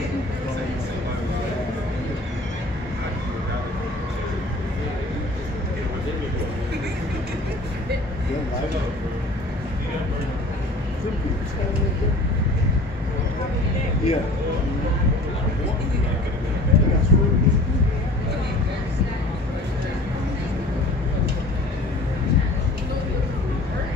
you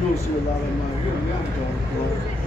don't see a lot of my young young dogs,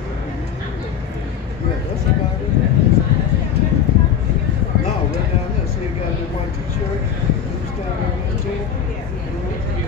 yeah, that's about it.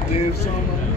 Too? Dave Summer.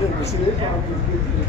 Yeah, but see, they probably the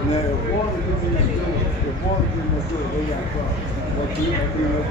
Now, if water in the good, if water. But you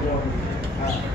water high.